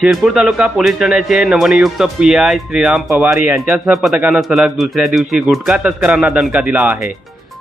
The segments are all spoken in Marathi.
शिरपूर तालुका पोलीस ठाण्याचे नवनियुक्त पी आय श्रीराम पवार यांच्यासह पथकानं सलग दुसऱ्या दिवशी गुटखा तस्करांना दणका दिला आहे.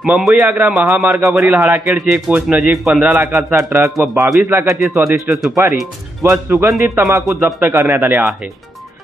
मुंबई आग्रा महामार्गावरील हाडाखेड चेकपोस्ट नजीक पंधरा लाखाचा ट्रक व बावीस लाखाची स्वादिष्ट सुपारी व सुगंधित तंबाखू जप्त करण्यात आले आहे.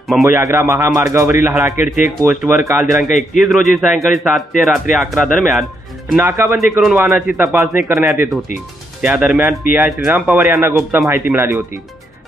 मुंबई आग्रा महामार्गावरील हडाखेड चेक पोस्टवर काल दिनांक एकतीस रोजी सायंकाळी सात ते रात्री अकरा दरम्यान नाकाबंदी करून वाहनाची तपासणी करण्यात येत होती. त्या दरम्यान पी आय श्रीराम पवार यांना गुप्त माहिती मिळाली होती.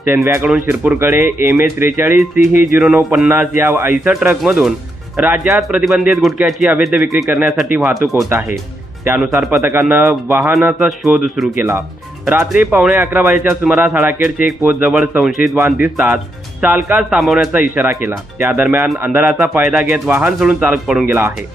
सेंद्व्याकडून शिरपूरकडे एम एस त्रेचाळीस सी ही झिरो नऊ पन्नास या आयसर ट्रकमधून राज्यात प्रतिबंधित गुटख्याची अवैध विक्री करण्यासाठी वाहतूक होत आहे. त्यानुसार पथकानं वाहनाचा शोध सुरू केला. रात्री पावणे अकरा वाजेच्या सुमारास हडाखेड एक पोत जवळ संशयित वाहन दिसतात चालकास थांबवण्याचा इशारा केला. त्या दरम्यान अंधाराचा फायदा घेत वाहन सोडून चालक पडून गेला आहे.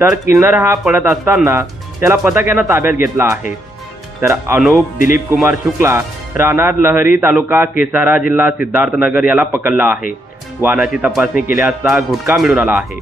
तर किन्नर हा पडत असताना त्याला पथकानं ताब्यात घेतला आहे. तर अनुप दिलीप कुमार शुक्ला राहणार लहरी तालुका केसारा जिल्हा सिद्धार्थनगर याला पकडला आहे. वाहनाची तपासणी केली असता घुटका मिळून आला आहे.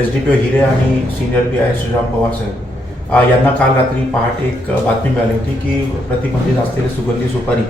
S D P O Hire आणि senior P I Shriram Pawar साहेब यांना काल रात्री पहाटे एक बातमी मिळाली होती की प्रतिबंधित असलेले सुगंधी सुपारी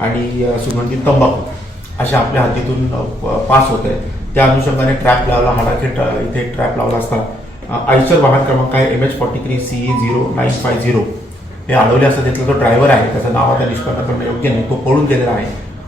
आणि सुगंधी सुगंधित तंबाखू अशा आपल्या हद्दीतून प- पास होत आहे त्या अनुषंगाने ट्रॅप लावला हाडाखेट इथे ट्रॅप लावला असता आयुष्य वाहन क्रमांक आहे M H forty three C zero nine five zero हे अडवले असतात त्यातला जो ड्रायव्हर आहे त्याचं नाव आता निष्पन्न करणं योग्य नाही तो पळून गेलेला आहे.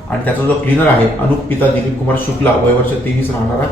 आणि त्याचा जो क्लिनर आहे अनुप पिता दिलीप कुमार शुक्ला वय वर्ष तेवीस राहणारा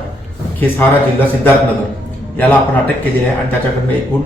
खेसारा जिल्हा सिद्धार्थनगर. याला आपण अटक केलेली आहे आणि त्याच्याकडनं एकूण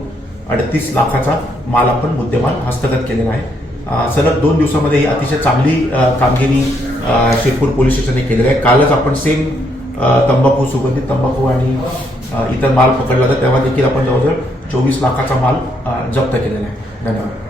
अडतीस लाखाचा माल आपण मुद्देमाल हस्तगत केलेला आहे. सलग दोन दिवसामध्ये ही अतिशय चांगली कामगिरी शिरपूर पोलीस स्टेशनने केलेली आहे. कालच आपण सेम तंबाखू सुगंधित तंबाखू आणि इतर माल पकडला तर तेव्हा देखील आपण जवळजवळ चोवीस लाखाचा माल जप्त केलेला आहे. धन्यवाद.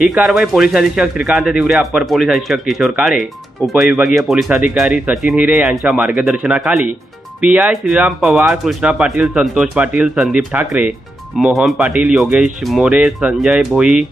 ही कारवाई पोलीस अधीक्षक श्रीकांत दिवरे अप्पर पोलीस अधीक्षक किशोर काळे उपविभागीय पोलीस अधिकारी सचिन हिरे यांच्या मार्गदर्शनाखाली पी आय श्रीराम पवार कृष्णा पाटील संतोष पाटील संदीप ठाकरे मोहन पाटील योगेश मोरे संजय भोई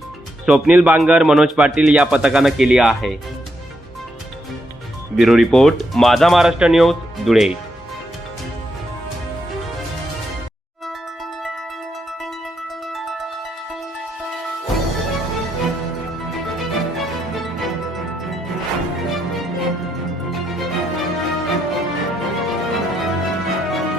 स्वप्नील बांगर मनोज पाटील या पथकानं केली आहे. ब्युरो रिपोर्ट माझा महाराष्ट्र न्यूज धुळे.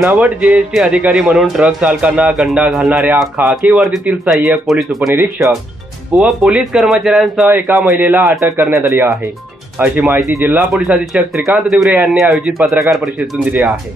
बनावट जीएसटी अधिकारी म्हणून ट्रक चालकांना गंडा घालणाऱ्या खाकी वर्दीतील सहाय्यक पोलीस उपनिरीक्षक व पोलीस कर्मचाऱ्यांसह एका महिलेला अटक करण्यात आली आहे. अशी माहिती जिल्हा पोलीस अधीक्षक श्रीकांत दिवरे यांनी आयोजित पत्रकार परिषदेतून दिली आहे.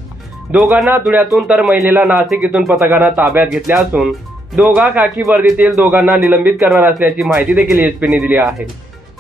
दोघांना धुळ्यातून तर महिलेला नाशिक इथून पथकानं ताब्यात घेतले असून दोघा खाकी वर्दीतील दोघांना निलंबित करणार असल्याची माहिती देखील एसपीने दिली आहे.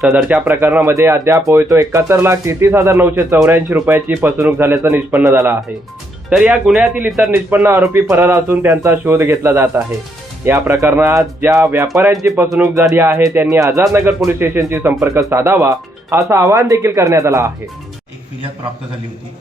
सदरच्या प्रकरणामध्ये अद्याप होतो एकाहत्तर लाख तेहतीस हजार नऊशे चौऱ्याऐंशी रुपयाची फसवणूक झाल्याचं निष्पन्न झालं आहे. तर या गुन्ह्यातील इतर निष्पन्न आरोपी फरार असून त्यांचा शोध घेतला जात आहे. या प्रकरणात ज्या व्यापाऱ्यांची फसवणूक झाली आहे त्यांनी आझादनगर पोलीस स्टेशनशी संपर्क साधावा असं आवाहन देखील करण्यात आलं आहे. एक फिर्याद प्राप्त झाली होती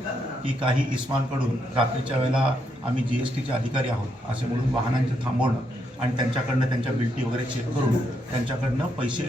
की काही इस्मानकडून रात्रीच्या वेळेला आम्ही जी एस टीचे अधिकारी आहोत असे म्हणून वाहनांचं थांबवणं आणि त्यांच्याकडनं त्यांच्या बिल्टी वगैरे चेक करून त्यांच्याकडनं पैसे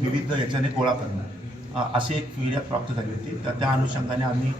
विविध याच्याने गोळा करणं असे अशी एक फिर्याद प्राप्त झाली होती. तर त्या अनुषंगाने आम्ही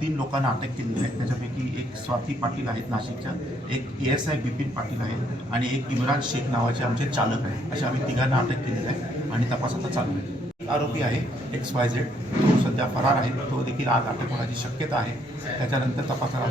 तीन लोकांना अटक केलेली आहे. त्याच्यापैकी एक स्वाती पाटील आहेत नाशिकच्या एक A S I Bipin Patil आहेत आणि एक इम्रान शेख नावाचे आमचे चालक आहेत. अशा आम्ही तिघांना अटक केलेलं आहे आणि तपास आता चालू आहे. एक आरोपी आहे एक्स वाय झेड तो सध्या फरार आहे. तो देखील आज अटक होण्याची शक्यता आहे. त्याच्यानंतर तपासाला.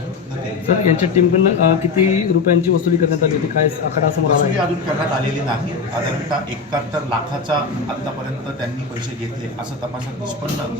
सर यांच्या टीमकडनं किती रुपयांची वसुली करण्यात आली होती? काय आकडा समोर वसुली आहे? अजून करण्यात आलेली नाही. साधारणतः एकाहत्तर लाखाचा आतापर्यंत त्यांनी पैसे घेतले असं तपासात निष्पन्न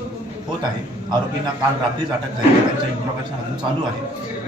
होत आहे. आरोपींना काल रात्रीच अटक झाली. त्यांचं इंट्रोगेशन अजून चालू आहे.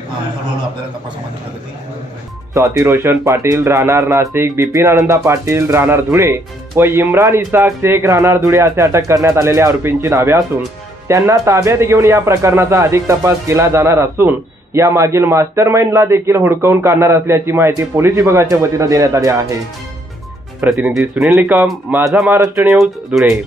हळूहळू आपल्याला तपासामध्ये प्रगती स्वाती रोशन पाटील राहणार नाशिक. बिपिन आनंदा पाटील राहणार धुळे व इम्रान इसाक शेख राहणार धुळे असे अटक करण्यात आलेल्या आरोपींची नावे असून त्यांना ताब्यात घेऊन या प्रकरणाचा अधिक तपास केला जाणार असून या मागील मास्टर माइंडला देखील हुडकवून काढणार असल्याची माहिती पोलीस विभागाच्या वतीनं देण्यात आली आहे. प्रतिनिधी सुनील निकम माझा महाराष्ट्र न्यूज धुळे.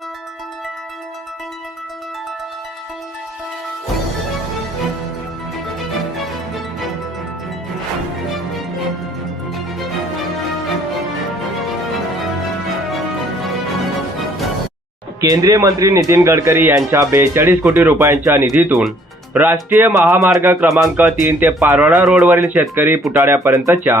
केंद्रीय मंत्री नितीन गडकरी यांच्या बेचाळीस कोटी रुपयांच्या निधीतून राष्ट्रीय महामार्ग क्रमांक तीन ते पारोडा रोडवरील शेतकरी पुटाळ्यापर्यंतच्या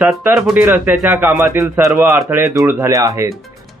सत्तर फुटी रस्त्याच्या कामातील सर्व अडथळे दूर झाले आहेत.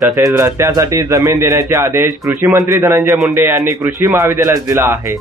तसेच रस्त्यासाठी जमीन देण्याचे आदेश कृषी मंत्री धनंजय मुंडे यांनी कृषी महाविद्यालयास दिला आहे.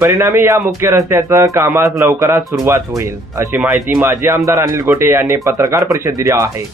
परिणामी या मुख्य रस्त्याचं कामास लवकरात सुरुवात होईल अशी माहिती माजी आमदार अनिल गोटे यांनी पत्रकार परिषद दिली आहे.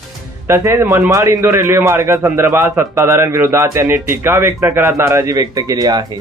तसेच मनमाड इंदोर रेल्वे मार्ग संदर्भात सत्ताधाऱ्यांविरोधात त्यांनी टीका व्यक्त करत नाराजी व्यक्त केली आहे.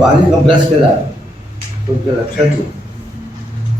बारीक अभ्यास केला तुमच्या लक्षात येईल.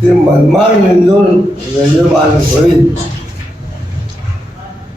ते मनमाड इंदोर रेल्वे मार्ग होईल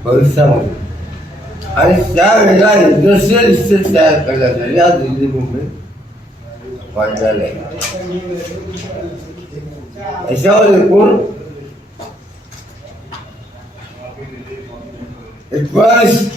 भविष्यामध्ये. आणि त्यावेळेला इंडस्ट्रियल इस्टेट तयार करण्यात आली. आज दिल्ली मुंबई वाढलेलं आहे याच्यावर एकूण एकोणावीस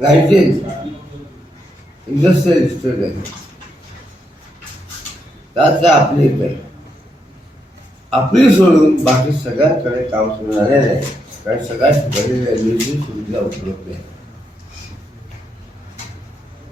नाईन्टीन writing. इस्टेट आहे त्यात आपली एक आहे आपली सोडून बाकी सगळ्याकडे काम सुरू झालेलं आहे. कारण सगळ्या ठिकाणी रेल्वेची सुविधा उपलब्ध आहे.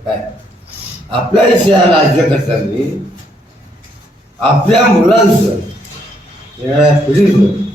काय? आपल्या इथल्या राज्यकर्त्यांनी आपल्या मुलांचं येणाऱ्या पिढीचं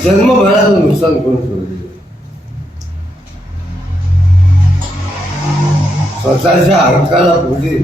जन्मभराचं नुकसान करून सोडले. स्वतःच्या स्वतःच्या पुढे.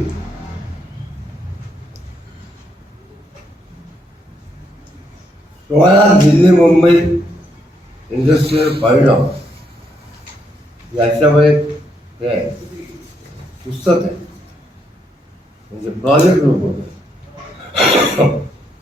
तुम्हाला दिल्ली मुंबई इंडस्ट्रियल कॉरिडॉर याच्यामध्ये हे पुस्तक आहे. म्हणजे प्रोजेक्ट रिपोर्ट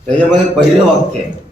त्याच्यामध्ये पहिलं वाक्य आहे.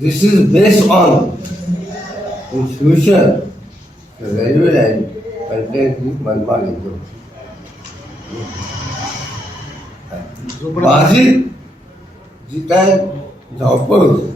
This is based on in future railway line contain Manmad येतो माझी जी काय धावपळ होती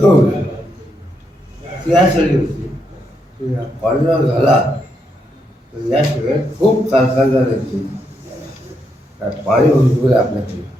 होती ती यासाठी होती की या कॉरिडॉर झाला तर या सगळ्यात खूप कारखानदार पाणी आहे आपल्याकडे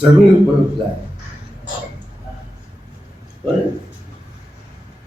जमीन उपलब्ध आहे. पण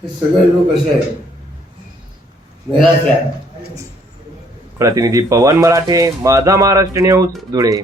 हे सगळे लोक असे आहेत. निराशा प्रतिनिधी पवन मराठे माझा महाराष्ट्र न्यूज धुळे.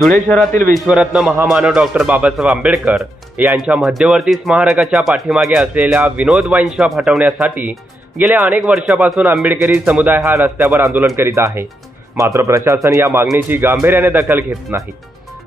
धुळे शहरातील विश्वरत्न महामानव डॉक्टर बाबासाहेब आंबेडकर यांच्या मध्यवर्ती स्मारकाच्या पाठीमागे असलेल्या विनोद वाईन शॉप हटवण्यासाठी गेल्या अनेक वर्षापासून आंबेडकरी समुदाय हा रस्त्यावर आंदोलन करीत आहे. मात्र प्रशासन या मागणीची गांभीर्याने दखल घेत नाही.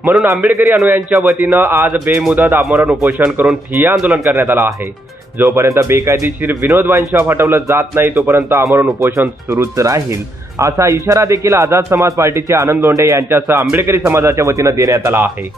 म्हणून आंबेडकरी अनुयांच्या वतीनं आज बेमुदत आमरण उपोषण करून ठिय्या आंदोलन करण्यात आलं आहे. जोपर्यंत बेकायदेशीर विनोद वाईन शॉप हटवलं जात नाही तोपर्यंत आमरण उपोषण सुरूच राहील असा इशारा देखील आझाद समाज पार्टीचे आनंद लोंढे यांच्यासह आंबेडकरी समाजाच्या वतीनं देण्यात आला आहे.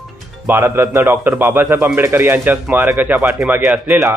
भारतरत्न डॉक्टर बाबासाहेब आंबेडकर यांच्या स्मारकाच्या पाठीमागे असलेला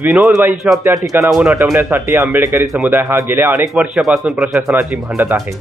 विनोद वाईन शॉप त्या ठिकाणाहून हटवण्यासाठी आंबेडकरी समुदाय हा गेल्या अनेक वर्षापासून प्रशासनाची भांडत आहे.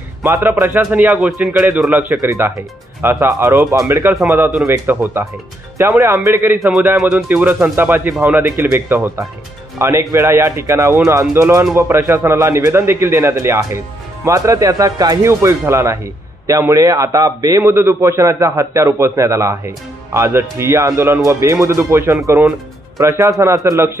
मात्र प्रशासन या गोष्टींकडे दुर्लक्ष करीत आहे असा आरोप आंबेडकर समाजातून व्यक्त होत आहे. त्यामुळे आंबेडकरी समुदायामधून तीव्र संतापाची भावना देखील व्यक्त होत आहे. अनेक वेळा या ठिकाणाहून आंदोलन व प्रशासनाला निवेदन देखील देण्यात आले आहेत. मात्र त्याचा काही उपयोग झाला नाही. त्यामुळे आता बेमुदत उपोषणाचा हत्यार उपसण्यात आला आहे. आज ठिय्या आंदोलन व बेमुदत उपोषण करून प्रशासनाचं लक्ष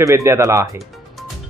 वेधण्यात आलं आहे.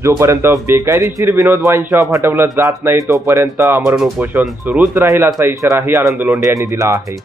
जोपर्यंत बेकायदेशीर विनोद वाईन शॉप हटवलं जात नाही तोपर्यंत आमरण उपोषण सुरूच राहील असा इशाराही आनंद लोंढे यांनी दिला आहे.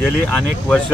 गेली अनेक वर्ष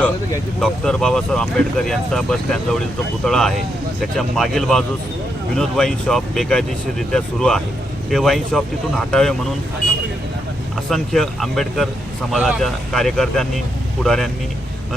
डॉक्टर बाबासाहेब आंबेडकर यांचा बस स्टँडजवळील जो पुतळा आहे त्याच्या मागील बाजूस विनोद वाईन शॉप बेकायदेशीररित्या सुरू आहे. ते वाईन शॉप तिथून हटावे म्हणून असंख्य आंबेडकर समाजाच्या कार्यकर्त्यांनी पुढाऱ्यांनी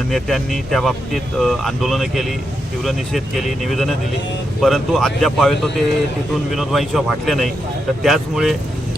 नेत्यांनी त्या बाबतीत आंदोलनं केली तीव्र निषेध केली निवेदनं दिली. परंतु अद्याप तो ते तिथून विनोद वाईन शॉप हटले नाही. तर त्याचमुळे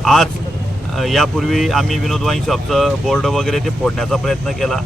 आज यापूर्वी आम्ही विनोद वाईन शॉपचं बोर्ड वगैरे ते फोडण्याचा प्रयत्न केला.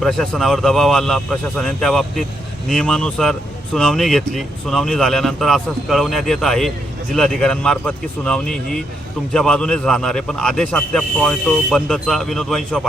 प्रशासनावर दबाव आला. प्रशासनाने त्या बाबतीत नियमानुसार सुनावणी घेतली. सुनावणी झाल्यानंतर असं कळवण्यात येत आहे जिल्हाधिकाऱ्यांमार्फत की सुनावणी ही तुमच्या बाजूनेच राहणार आहे. पण आदेश अद्याप तो बंदचा विनोद वाईन शॉप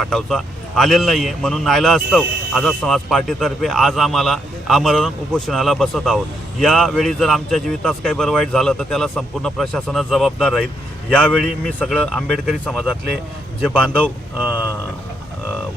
आलेला नाही आहे म्हणून नायला असतव आझाद समाज पार्टीतर्फे आज आम्हाला आमरण उपोषणाला बसत आहोत. यावेळी जर आमच्या जीवितास काही बरं वाईट झालं तर त्याला संपूर्ण प्रशासनच जबाबदार राहील. यावेळी मी सगळं आंबेडकरी समाजातले जे बांधव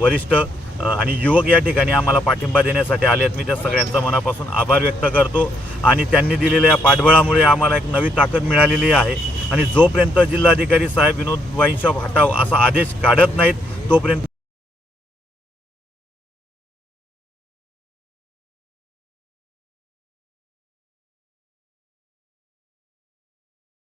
वरिष्ठ आणि युवक या ठिकाणी आम्हाला पाठिंबा देण्यासाठी आले आहेत. मी त्या सगळ्यांचा मनापासून आभार व्यक्त करतो आणि त्यांनी दिलेल्या या पाठबळामुळे आम्हाला एक नवी ताकद मिळालेली आहे. आणि जोपर्यंत जिल्हाधिकारी साहेब विनोद वाईन शॉप हटाव असा आदेश काढत नाहीत तोपर्यंत